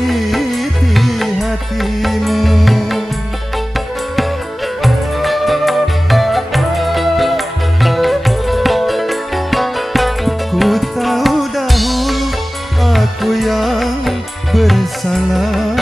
menyakiti hatimu Ku tahu dahulu aku yang bersalah.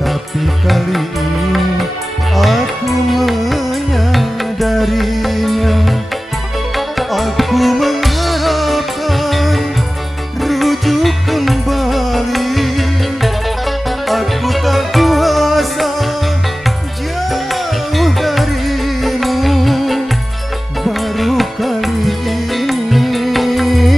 Tapi kali ini aku menyadarinya.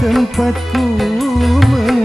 tempatku men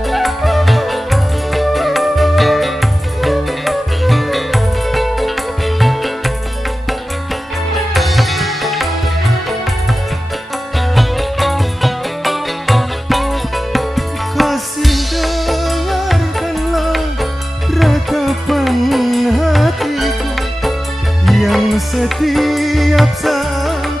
setiap saat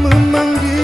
memanggil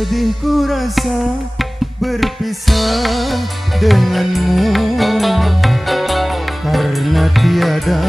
Sedih ku rasa berpisah denganmu. Karena tiada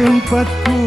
tempatku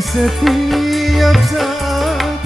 setiap saat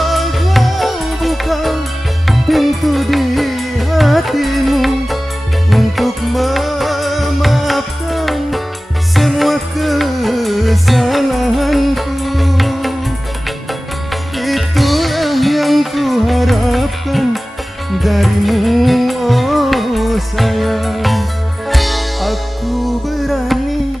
Aku berani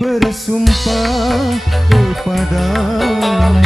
bersumpah kepadamu.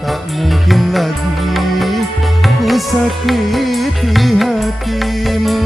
Tak mungkin lagi ku sakiti hatimu.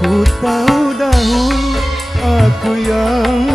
Ku tahu dahulu aku yang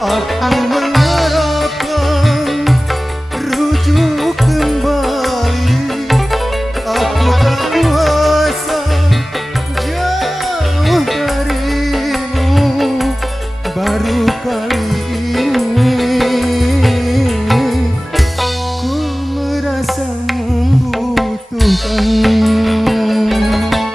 ở thăng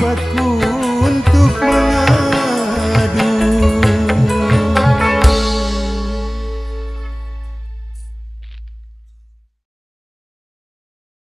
sifatku untuk mengalah